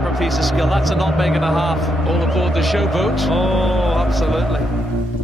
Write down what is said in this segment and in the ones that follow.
clever piece of skill. That's a nutmeg and a half. All aboard the showboat. Oh, absolutely.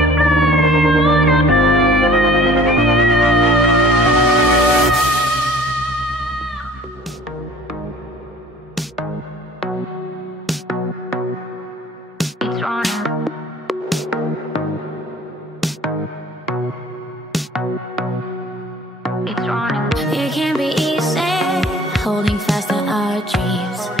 Past our dreams.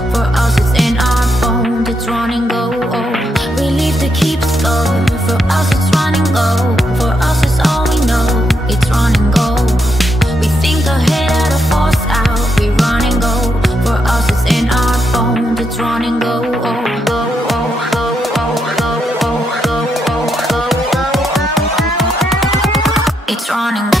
It's running.